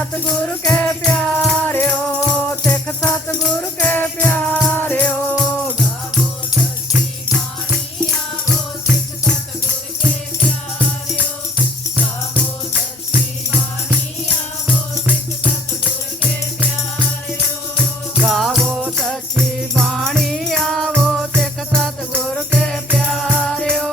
ਸਤਿਗੁਰ ਕੈ ਪਿਆਰੇ।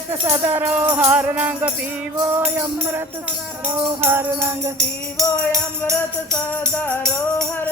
ਅੰਮ੍ਰਿਤ ਸਦਰੋ ਹਰ ਰੰਗ ਪੀਵੋ ਅੰਮ੍ਰਿਤ ਸਦਰੋ ਹਰ ਰੰਗ ਪੀਵੋ ਅੰਮ੍ਰਿਤ ਸਦਰੋ ਹਰ